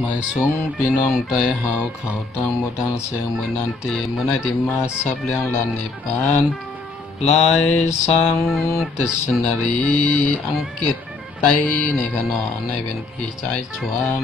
หมายสงพี่น้องใจเฮาเขาตั้งหมดดังเสียงเหมือนนันตีเมื่อไหนที่มาซับเลี้ยงลันนิปานลายสร้างดิสนารีอังกฤษไต้ในขนอในเป็นพี่ใจชวม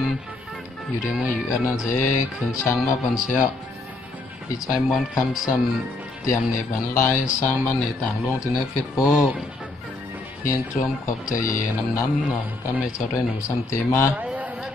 อยู่ในเมืองอยู่อันนั้นเสขึ้นช่างมาปันเสียพี่ใจมวนคำซ้ำเตรียมในบันลายสร้างมันในต่างลงที่ในเฟซบุ๊กเฮียนจวมขอบใจน้ำน้ำเนาะก็ไม่จ้าได้หนุ่มซ้ำเตมา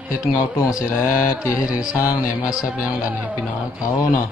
เฮ็ดเงาตรงเสียแล้วที่เฮ็ดให้สร้างเนี่ยมาซับยังหลันให้พี่น้องเขาเนาะ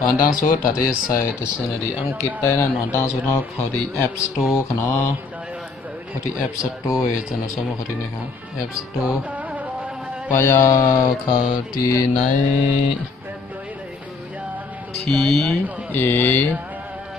ตอนดังสุดตัดได้ใส่ดิสเนดีอังกฤษได้นั่นตอนดังสุดเขาเขาดี App Store ค่ะเนาะเขาดี App Store จะน่าสมเขาดีนะครับ App Store ปายาเขาดีใน T A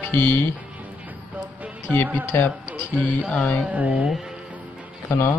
P T A P tab T I O ค่ะเนาะ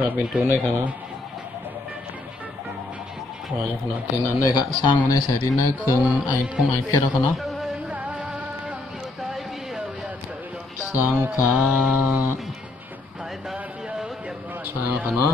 เราเป็นตัวในคณะรออย่างคณะทีนั้นเลยครับสร้างในสายที่ในคืองไอพงไอเพชรแล้วคณะสร้างขาสร้างคณะ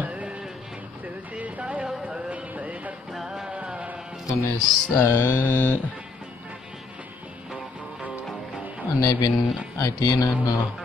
ตอนนี้เอ่ออันนี้เป็นไอทีนะเนาะ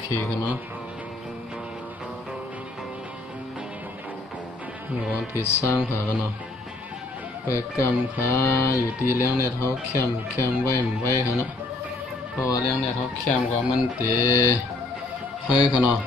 เคกันเนาะระหว่างที่สร้างหากันเนาะไปกำขาอยู่ที่เลี้ยงเนี่ยเขาแคมแคมไว้ไว้ฮะเนาะเพราะว่าเลี้ยงเนี่ยเขาแคมก็มันเตะเฮ้ยกันเนาะ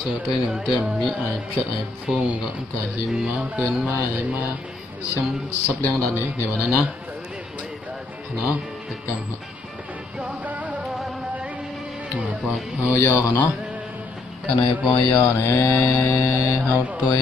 เจอได้หนึ่งเต็มมีไอเพียดไอพุ่งก็กะหิมมาเกินมาไอมาช่างซับเลี้ยงด้านนี้ในวันนั้นะ เนาะตะกำฮะปอเฮายอเนาะข้างในปอยอเนี่ยเฮาตัว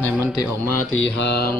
ในมันตีออกมาตีหาง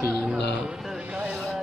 ตีนา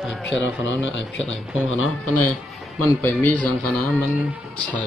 ไอเพียร์ขนาดนั้นไอเพียร์ไอพงขนาดข้างในมันไปมีสังขนามันใส่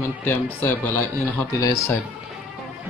มันเตรียมใส่อะไรนี่นะครับที่เลยใส่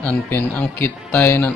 อันเป็นอังกฤษไต้นั่น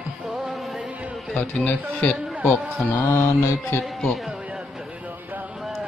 เขาที่ในเฟซปกขนาดในเฟซปก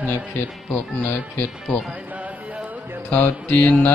ในเพจปกในเพจปกเขาดีใน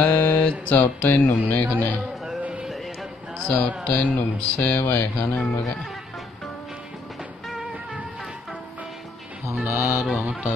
เจ้าใต้หนุ่มในคะแนนเจ้าใต้หนุ่มเซไว้คะแนนเมื่อกี้ทางลาดวงเตอ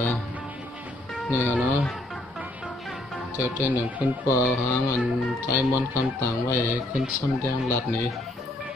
นี่เนาะเจ้าใต้หนุ่มขึ้นปอหางอันใจมอนคำต่างไว้ขึ้นซ้ำแดงหลัดนี้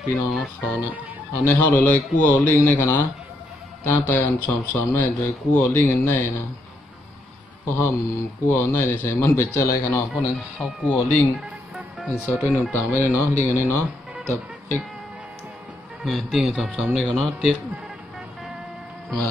พี่น้องเขาเนี่ยเอาในห้าเลยเลยกู้ลิงในคณะ ตั้งแต่อันสอมสอมได้โดยกู้เอาลิงกันแน่นะเพราะห้ามกลัวในในใส่มันเป็นจะอะไรกันเนาะเพราะนั้นเขากลัวลิงมันเสาตัวหนึ่งต่างไว้เลยเนาะลิงอันนี้เนาะแตับเอ็กนี่ลิงสามสามเลยกันเนาะเติ๊กมา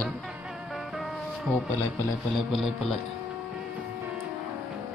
โอ้ไปเลยไปเลยไปเลยไปเลยไปเลย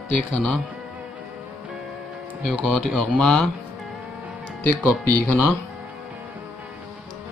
เติ๊กค่ะเนาะเดี๋ยวก็ที่ออกมาเติ๊กกอปีค่ะเนาะ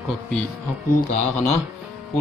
กอปีเขากาค่ะเนาะปูลิงกาแต่เดียวเอาดิอังกฤษจูใต้นี่ค่ะเนาะ ขึ้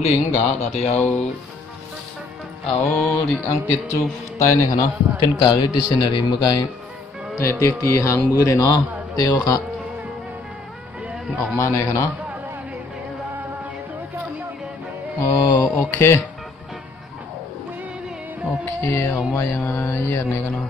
นกาด้วยดิชนารีมือไกแต่เตียกตีหางมือเลยเนาะเตียวค่ะออกมาในค่ะเนาะโอ้โอเคโอเคออกมายังเยี่ยมในกันเนาะ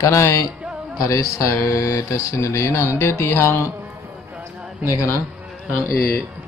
ก็ได้ถ้าได้ใส่ดิชนารีนั่นเตียกตีหางในค่ะนะหางเอ ทางเอสองตัวเนี่ยติดตัวหาปั๊บเป็นขนาดเตี้ยกำครับเตี้ยกำเลยอย่างออกมาเนี่ยขึ้นหดขึ้นพอเตี้ยกำเลยนั่นเนี่ยออกมาเหมือนไอ้แล้วก็เตี้ยทีในขณะที่เสียงในขณะหางไข่ขับปีเขียวๆในการสองหันเตี้ยขนาดเตี้ยออกมาก็นายพอออกมานะในในเว็บอันเตอร์ ULR เนี่ยเขาตีเลยเสียลิงกันเขากู้มามาแกงคณะติ๊กตั้งเหนือ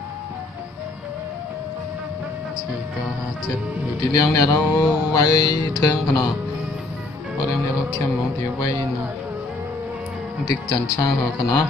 สี่เก้าห้าเจ็ดอยู่ที่เลี้ยงเนี่ยเราไว้เทิงขนาดบ่ได้เนี่ยเราเทียมมองที่ไว้นะดิกจันช่างเขาขนาด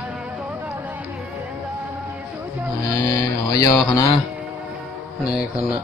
ไอ้หอยอขนาดในขณะ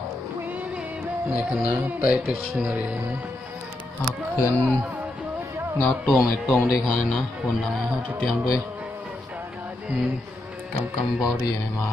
ในขณะไตติชนารีนะเอาเขื่อนเงาตวงไอ้ตวงดีค่ะนะคนดังเขาจะเตรียมด้วยกำกำบอดีเนี่ยมา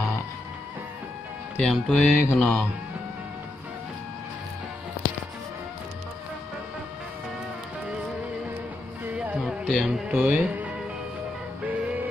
เตรียมด้วยขนา ด Một tiệm tối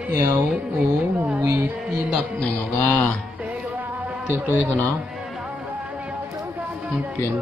Eo ố vi y đập này ngọc à Tiếp tối khả nó Nó biến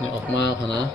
Này ọc ma khả nó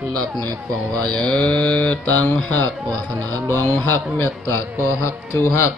Lập này khoảng vài ơ Tăng hạc và khả nó Đoan hạc mẹt tạ có hạc chu hạc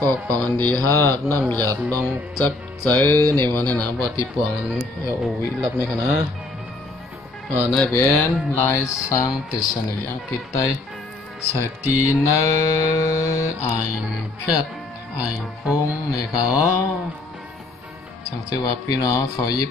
Có khoảng anh đi hạc Nam giặt long chắc chơi Này mà này nào Bỏ tí quảng Eo ố vi lập này khả nó เออในเวียนลายสร้างติดสนุยอังกฤษไต้สตีเนอร์ไอเพชรไอพงในเขาจังเจว่าพี่น้องเขายิ